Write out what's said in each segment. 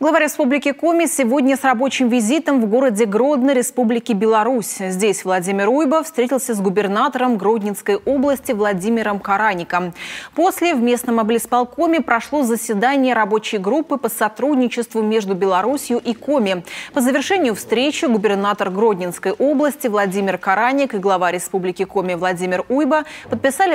Глава Республики Коми сегодня с рабочим визитом в городе Гродно, Республики Беларусь. Здесь Владимир Уйба встретился с губернатором Гродненской области Владимиром Караником. После в местном облисполкоме прошло заседание рабочей группы по сотрудничеству между Беларусью и Коми. По завершению встречи губернатор Гродненской области Владимир Караник и глава Республики Коми Владимир Уйба подписали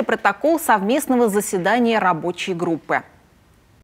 протокол совместного заседания рабочей группы.